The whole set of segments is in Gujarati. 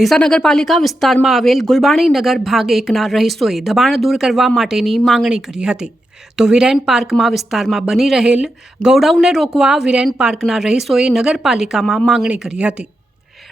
ડીસા નગરપાલિકા વિસ્તારમાં આવેલ ગુલબાણી નગર ભાગ એકના રહીશોએ દબાણ દૂર કરવા માટેની માંગણી કરી હતી. તો વિરેન પાર્કમાં વિસ્તારમાં બની રહેલ ગૌડવને રોકવા વિરેન પાર્કના રહીશોએ નગરપાલિકામાં માંગણી કરી હતી.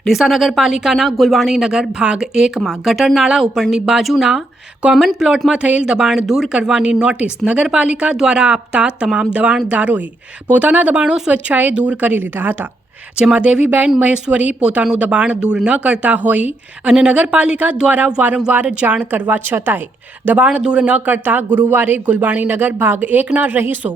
ડીસા નગરપાલિકાના ગુલવાણી નગર ભાગ એકમાં ગટરનાળા ઉપરની બાજુના કોમન પ્લોટમાં થયેલ દબાણ દૂર કરવાની નોટિસ નગરપાલિકા દ્વારા આપતા તમામ દબાણદારોએ પોતાના દબાણો સ્વેચ્છાએ દૂર કરી લીધા હતા. જેમાં દેવીબેન મહેશ્વરી પોતાનું દબાણ દૂર ન કરતા હોય અને નગરપાલિકા દ્વારા વારંવાર જાણ કરવા છતાંય દબાણ દૂર ન કરતા ગુરુવારે ગુલબાણી નગર ભાગ એકના રહીશો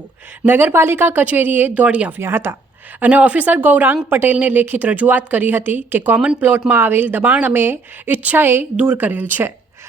નગરપાલિકા કચેરીએ દોડી આવ્યા હતા. અને ઓફિસર ગૌરાંગ પટેલને લેખિત રજૂઆત કરી હતી કે કોમન પ્લોટમાં આવેલ દબાણ અમે ઈચ્છાએ દૂર કરેલ છે.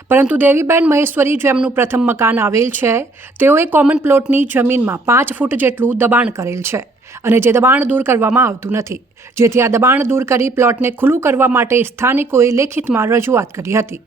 પરંતુ દેવીબેન મહેશ્વરી જેમનું પ્રથમ મકાન આવેલ છે, તેઓએ કોમન પ્લોટની જમીનમાં પાંચ ફૂટ જેટલું દબાણ કરેલ છે અને જે દબાણ દૂર કરવામાં આવતું નથી. જેથી આ દબાણ દૂર કરી પ્લોટને ખુલ્લું કરવા માટે સ્થાનિકોએ લેખિતમાં રજૂઆત કરી હતી.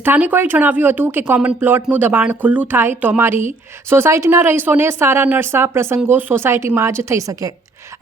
સ્થાનિકોએ જણાવ્યું હતું કે કોમન પ્લોટનું દબાણ ખુલ્લું થાય તો અમારી સોસાયટીના રહીશોને સારા નરસા પ્રસંગો સોસાયટીમાં જ થઈ શકે.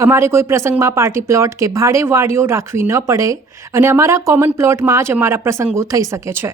અમારે કોઈ પ્રસંગમાં પાર્ટી પ્લોટ કે ભાડે વાડીઓ રાખવી ન પડે અને અમારા કોમન પ્લોટમાં જ અમારા પ્રસંગો થઈ શકે છે.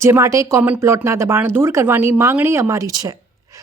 જે માટે કોમન પ્લોટના દબાણ દૂર કરવાની માંગણી અમારી છે.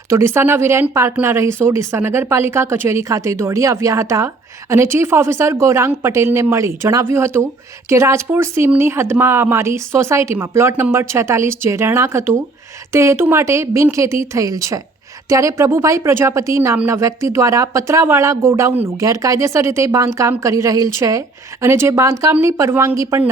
તો ડીસાના વિરેન પાર્કના રહીશો ડીસા નગરપાલિકા કચેરી ખાતે દોડી આવ્યા હતા અને ચીફ ઓફિસર ગૌરાંગ પટેલને મળી જણાવ્યું હતું કે રાજપુર સીમની હદમાં અમારી સોસાયટીમાં પ્લોટ નંબર છેતાલીસ જે રહેણાંક હતું તે હેતુ માટે બિનખેતી થયેલ છે. ત્યારે પ્રભુભાઈ પ્રજાપતિ નામના વ્યક્તિ દ્વારા પતરાવાળા ગોડાઉનનું ગેરકાયદેસર રીતે બાંધકામ કરી રહેલ છે અને જે બાંધકામની પરવાનગી પણ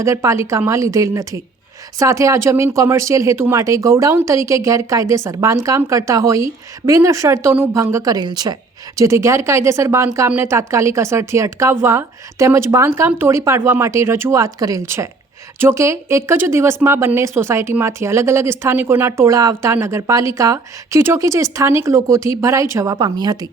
નગરપાલિકામાં લીધેલ નથી. સાથે આ જમીન કોમર્શિયલ હેતુ માટે ગોડાઉન તરીકે ગેરકાયદેસર બાંધકામ કરતા હોઈ બિન શરતોનું ભંગ કરેલ છે. જેથી ગેરકાયદેસર બાંધકામને તાત્કાલિક અસરથી અટકાવવા તેમજ બાંધકામ તોડી પાડવા માટે રજૂઆત કરેલ છે. જો કે, એક જ દિવસમાં બંને સોસાયટીમાંથી અલગ અલગ સ્થાનિકોના ટોળા આવતા નગરપાલિકા ખીચોખીચ સ્થાનિક લોકોથી ભરાઈ જવા પામી હતી.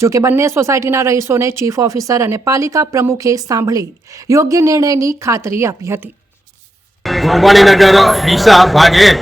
જો કે બંને સોસાયટીના રહીશોને ચીફ ઓફિસર અને પાલિકા પ્રમુખે સાંભળી યોગ્ય નિર્ણયની ખાતરી આપી હતી. ગુરબાણીનગર ડીસા ભાગ એક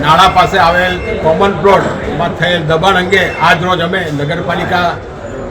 નાળા પાસે આવેલ કોમન પ્લોટમાં થયેલ દબાણ અંગે આજ રોજ અમે નગરપાલિકા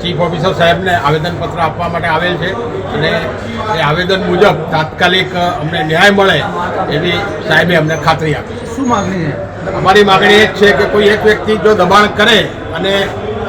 ચીફ ઓફિસર સાહેબને આવેદનપત્ર આપવા માટે આવેલ છે અને એ આવેદન મુજબ તાત્કાલિક અમને ન્યાય મળે એવી સાહેબે અમને ખાતરી આપી. શું માગણી અમારી માગણી એ જ છે કે કોઈ એક વ્યક્તિ જો દબાણ કરે અને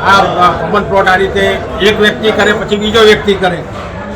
આ કોમન પ્લોટ આ રીતે એક વ્યક્તિ કરે પછી બીજો વ્યક્તિ કરે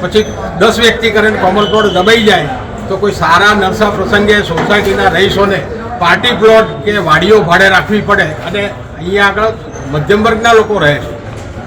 પછી દસ વ્યક્તિ કરે ને કોમન પ્લોટ દબાઈ જાય તો કોઈ સારા નરસા પ્રસંગે સોસાયટીના રહીશોને પાર્ટી પ્લોટ કે વાડીઓ ભાડે રાખવી પડે અને અહીંયા આગળ મધ્યમ વર્ગના લોકો રહે છે,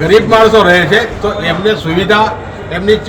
ગરીબ માણસો રહે છે, તો એમને સુવિધા એમની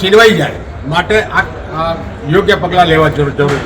છીનવાઈ જાય. માટે આ યોગ્ય પગલાં લેવા જરૂર, જરૂરી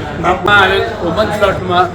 આવેલ કોમન પ્લોટમાં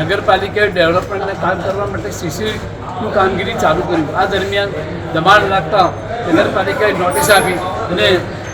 નગરપાલિકાએ ડેવલપમેન્ટને કામ કરવા માટે સીસીનું કામગીરી ચાલુ કર્યું. આ દરમિયાન દબાણ લાગતા નગરપાલિકાએ નોટિસ આપી અને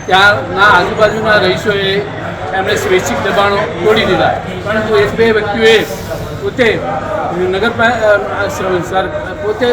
ત્યાંના આજુબાજુના રહીશોએ એમણે સ્વૈચ્છિક દબાણો તોડી દીધા. પરંતુ એક બે વ્યક્તિઓએ પોતે નગરપાલિકા પોતે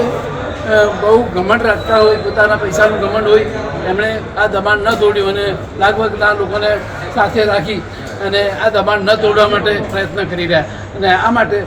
બહુ ઘમંડ રાખતા હોય, પોતાના પૈસાનું ઘમંડ હોય, એમણે આ દબાણ ન તોડ્યું અને લાગભગના લોકોને સાથે રાખી અને આ દબાણ ન તોડવા માટે પ્રયત્ન કરી રહ્યા. અને આ માટે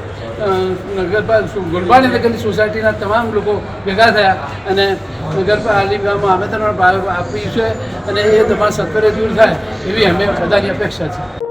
નગરપાલિકા ગુરબાણી નગરની સોસાયટીના તમામ લોકો ભેગા થયા અને નગરપાલિકામાં તમારા આપી છે અને એ તમારા સત્વરે દૂર થાય એવી અમે બધાની અપેક્ષા છે.